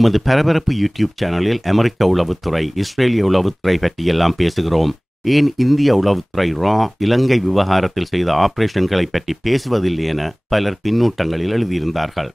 எமது பரபரப்பு யூடியூப் சேனலில் அமெரிக்க உளவுத்துறை இஸ்ரேலிய உளவுத்துறை பற்றியெல்லாம் பேசுகிறோம். ஏன் இந்திய உளவுத்துறை ரா இலங்கை விவகாரத்தில் செய்த ஆபரேஷன்களை பற்றி பேசுவதில்லை என பலர் பின்னூட்டங்களில் எழுதியிருந்தார்கள்.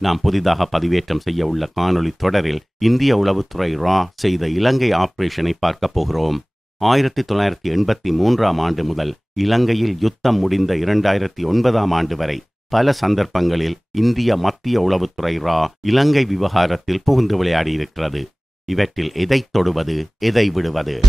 நாம் புதிதாக பதிவேற்றம் செய்ய உள்ள காணொளி தொடரில் இந்திய உளவுத்துறை ரா செய்த இலங்கை ஆபரேஷனை பார்க்கப் போகிறோம். ஆயிரத்தி தொள்ளாயிரத்தி எண்பத்தி மூன்றாம் ஆண்டு முதல் இலங்கையில் யுத்தம் முடிந்த இரண்டாயிரத்தி ஒன்பதாம் ஆண்டு வரை பல சந்தர்ப்பங்களில் இந்திய மத்திய உளவுத்துறை ரா இலங்கை விவகாரத்தில் புகுந்து விளையாடியிருக்கிறது. இவற்றில் எதை தொடுவது எதை விடுவது?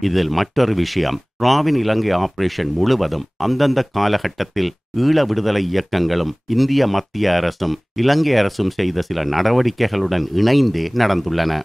இதில் மற்றொரு விஷயம் ராவின் இலங்கை ஆபரேஷன் முழுவதும் அந்தந்த காலகட்டத்தில் ஈழ விடுதலை இயக்கங்களும் இந்திய மத்திய அரசும் இலங்கை அரசும் செய்த சில நடவடிக்கைகளுடன் இணைந்தே நடந்துள்ளன.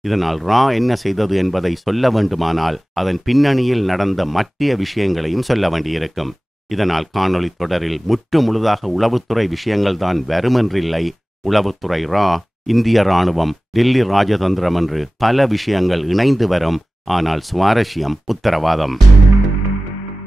இதனால் ரா என்ன செய்தது என்பதை சொல்ல வேண்டுமானால் அதன் பின்னணியில் நடந்த மற்ற விஷயங்களையும் சொல்ல வேண்டியிருக்கும். இதனால் காணொளி தொடரில் முற்று முழுதாக உளவுத்துறை விஷயங்கள்தான் வருமென்றில்லை. உளவுத்துறை ரா இந்திய இராணுவம் டெல்லி ராஜதந்திரம் என்று பல விஷயங்கள் இணைந்து வரும். ஆனால் சுவாரஸ்யம் உத்தரவாதம்.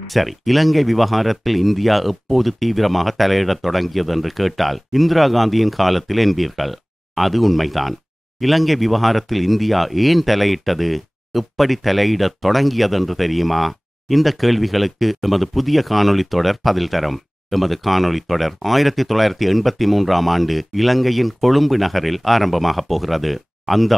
சரி இலங்கை விவகாரத்தில் இந்தியா எப்போது தீவிரமாக தலையிடத் தொடங்கியது என்று கேட்டால் இந்திரா காந்தியின் காலத்தில் என்பீர்கள். அது உண்மைதான். இலங்கை விவகாரத்தில் இந்தியா ஏன் தலையிட்டது? எப்படி தலையிடத் தொடங்கியதென்று தெரியுமா? இந்த கேள்விகளுக்கு எமது புதிய காணொலி தொடர் பதில் தரும். எமது காணொளி தொடர் ஆயிரத்தி தொள்ளாயிரத்தி எண்பத்தி மூன்றாம் ஆண்டு இலங்கையின் கொழும்பு நகரில் ஆரம்பமாகப் போகிறது. அந்த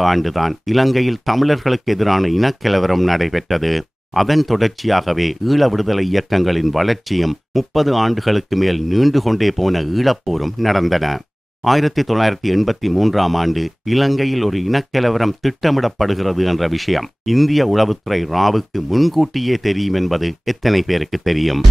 ஆண்டுதான் இலங்கையில் தமிழர்களுக்கு எதிரான இனக்கலவரம் நடைபெற்றது. அதன் தொடர்ச்சியாகவே ஈழ விடுதலை இயக்கங்களின் வளர்ச்சியும் முப்பது ஆண்டுகளுக்கு மேல் நீண்டு கொண்டே போன ஈழப்போரும் நடந்தன. ஆயிரத்தி தொள்ளாயிரத்தி எண்பத்தி மூன்றாம் ஆண்டு இலங்கையில் ஒரு இனக்கலவரம் திட்டமிடப்படுகிறது என்ற விஷயம் இந்திய உளவுத்துறை ராவுக்கு முன்கூட்டியே தெரியும் என்பது எத்தனை பேருக்கு தெரியும்?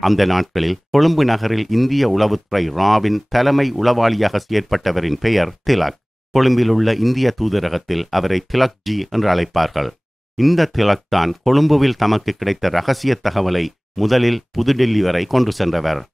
அந்த நாட்களில் கொழும்பு நகரில் இந்திய உளவுத்துறை ராவின் தலைமை உளவாளியாக செயற்பட்டவரின் பெயர் திலக். கொழும்பில் உள்ள இந்திய தூதரகத்தில் அவரை திலக் ஜி என்று அழைப்பார்கள். இந்த திலக் தான் கொழும்புவில் தமக்கு கிடைத்த ரகசிய தகவலை முதலில் புதுடெல்லி வரை கொண்டு சென்றவர்.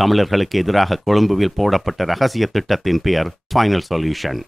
தமிழர்களுக்கு எதிராக கொழும்புவில் போடப்பட்ட ரகசிய திட்டத்தின் பெயர் ஃபைனல் சொல்யூஷன்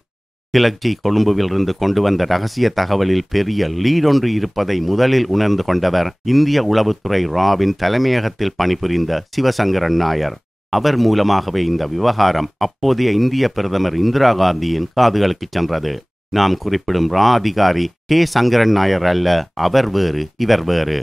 திலக்ஜி கொழும்புவில் இருந்து கொண்டு வந்த ரகசிய தகவலில் பெரிய லீடொன்று இருப்பதை முதலில் உணர்ந்து கொண்டவர் இந்திய உளவுத்துறை ராவின் தலைமையகத்தில் பணிபுரிந்த சிவசங்கரன் நாயர். அவர் மூலமாகவே இந்த விவகாரம் அப்போதைய இந்திய பிரதமர் இந்திரா காந்தியின் காதுகளுக்கு சென்றது. நாம் குறிப்பிடும் ரா அதிகாரி கே சங்கரன் நாயர் அல்ல அவர் வேறு இவர் வேறு.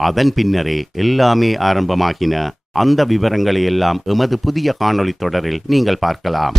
அதன் பின்னரே எல்லாமே ஆரம்பமாகின. அந்த விவரங்களை எல்லாம் எமது புதிய காணொளி தொடரில் நீங்கள் பார்க்கலாம்.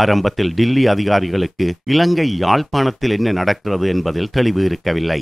ஆரம்பத்தில் டில்லி அதிகாரிகளுக்கு இலங்கை யாழ்ப்பாணத்தில் என்ன நடக்கிறது என்பதில் தெளிவு இருக்கவில்லை.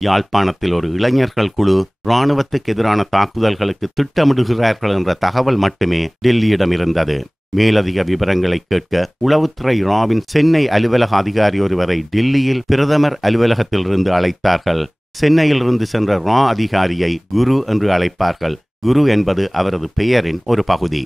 யாழ்ப்பாணத்தில் ஒரு இளைஞர்கள் குழு இராணுவத்துக்கு எதிரான தாக்குதல்களுக்கு திட்டமிடுகிறார்கள் என்ற தகவல் மட்டுமே டெல்லியிடம் இருந்தது. மேலதிக விவரங்களை கேட்க உளவுத்துறை ராவின் சென்னை அலுவலக அதிகாரி ஒருவரை டெல்லியில் பிரதமர் அலுவலகத்திலிருந்து அழைத்தார்கள். சென்னையிலிருந்து சென்ற ரா அதிகாரியை குரு என்று அழைப்பார்கள். குரு என்பது அவரது பெயரின் ஒரு பகுதி.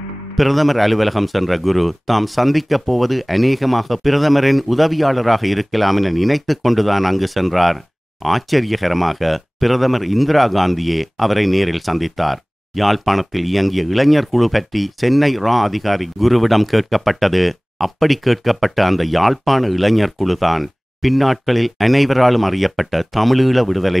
பிரதமர் அலுவலகம் சென்ற குரு தாம் சந்திக்கப் போவது அநேகமாக பிரதமரின் உதவியாளராக இருக்கலாம் என நினைத்து கொண்டுதான் அங்கு சென்றார். ஆச்சரியகரமாக பிரதமர் இந்திரா காந்தியே அவரை நேரில் சந்தித்தார். யாழ்ப்பாணத்தில் இயங்கிய இளைஞர் குழு பற்றி சென்னை ரா அதிகாரி குருவிடம் கேட்கப்பட்டது. அப்படி கேட்கப்பட்ட அந்த யாழ்ப்பாண இளைஞர் குழுதான் பின்னாட்களில் அனைவராலும் அறியப்பட்ட தமிழீழ விடுதலை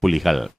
புலிகள்.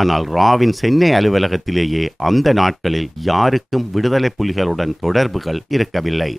ஆனால் ராவின் சென்னை அலுவலகத்திலேயே அந்த நாட்களில் யாருக்கும் விடுதலை புலிகளுடன் தொடர்புகள் இருக்கவில்லை.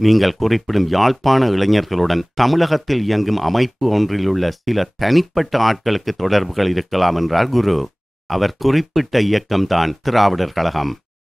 நீங்கள் குறிப்பிடும் யாழ்ப்பாண இளைஞர்களுடன் தமிழகத்தில் இயங்கும் அமைப்பு ஒன்றிலுள்ள சில தனிப்பட்ட ஆட்களுக்கு தொடர்புகள் இருக்கலாம் என்றார் குரு. அவர் குறிப்பிட்ட இயக்கம்தான் திராவிடர் கழகம்.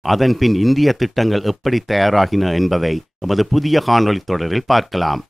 அதன் பின் இந்திய திட்டங்கள் எப்படி தயாராகின என்பதை எமது புதிய காணொளி தொடரில் பார்க்கலாம்.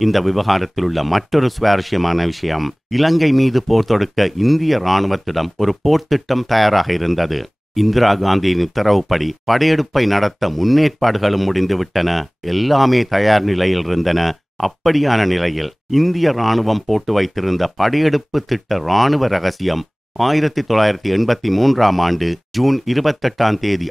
இந்த விவகாரத்தில் உள்ள மற்றொரு சுவாரஸ்யமான விஷயம். இலங்கை மீது போர் தொடுக்க இந்திய இராணுவத்திடம் ஒரு போர் திட்டம் தயாராக இருந்தது. இந்திரா காந்தியின் உத்தரவுப்படி படையெடுப்பை நடத்த முன்னேற்பாடுகளும் முடிந்துவிட்டன. எல்லாமே தயார் நிலையில் இருந்தன. அப்படியான நிலையில் இந்திய இராணுவம் போட்டு வைத்திருந்த படையெடுப்பு திட்ட இராணுவ ரகசியம் ஆயிரத்தி தொள்ளாயிரத்தி எண்பத்தி மூன்றாம் ஆண்டு ஜூன் இருபத்தெட்டாம் தேதி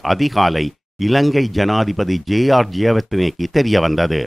அதிகாலை இலங்கை ஜனாதிபதி ஜே ஆர் ஜெயவர்த்தனேக்கு தெரிய வந்தது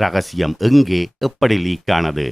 ரகசியம் எங்கே எப்படி லீக் ஆனது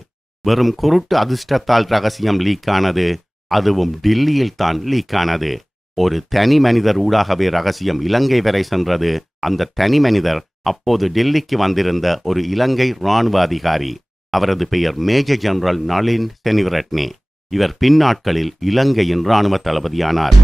வெறும் குருட்டு அதிர்ஷ்டத்தால் ரகசியம் லீக் ஆனது அதுவும் டில்லியில் தான் லீக் ஆனது ஒரு தனி மனிதர் ஊடாகவே ரகசியம் இலங்கை வரை சென்றது. அந்த தனி மனிதர் அப்போது டெல்லிக்கு வந்திருந்த ஒரு இலங்கை இராணுவ அதிகாரி. அவரது பெயர் மேஜர் ஜெனரல் நளின் செனிவரட்னே. இவர் பின்னாட்களில் இலங்கையின் இராணுவ தளபதியானார்.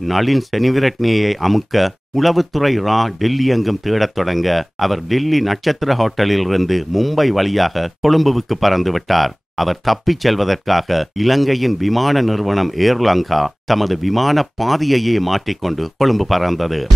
நளின் செனிவிரட்னியை அமுக்க உளவுத்துறை ரா டெல்லி எங்கும் தேடத் தொடங்க அவர் டெல்லி நட்சத்திர ஹோட்டலில் இருந்து மும்பை வழியாக கொழும்புவுக்கு பறந்து விட்டார் அவர் தப்பிச் செல்வதற்காக இலங்கையின் விமான நிறுவனம் ஏர்லங்கா தமது விமான பாதையையே மாற்றிக்கொண்டு கொழும்பு பறந்தது.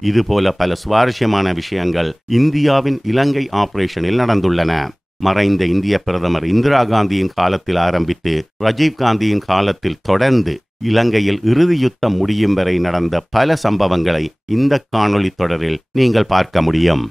இதுபோல பல சுவாரஸ்யமான விஷயங்கள் இந்தியாவின் இலங்கை ஆபரேஷனில் நடந்துள்ளன. மறைந்த இந்திய பிரதமர் இந்திரா காந்தியின் காலத்தில் ஆரம்பித்து ரஜீவ் காந்தியின் காலத்தில் தொடர்ந்து இலங்கையில் இறுதி யுத்தம் முடியும் வரை நடந்த பல சம்பவங்களை இந்த காணொளி தொடரில் நீங்கள் பார்க்க முடியும்.